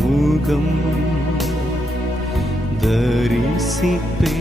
முகம். தரிசிப்பே.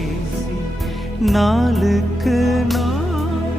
நாளுக்கு நாள்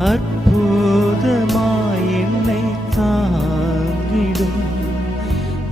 அற்புதமாய் என்னை தாங்கிடும்.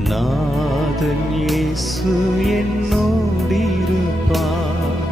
நாதன் இயேசு என்னோடிருப்பார்.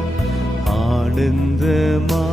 ஆனந்தமா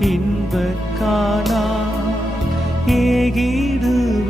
இன்பக்கானா ஏகிடுவே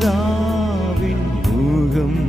பிதாவின் முகம்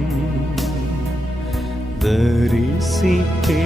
தரிசித்தே.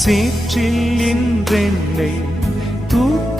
சேற்றில் என்றென்னை தூக்க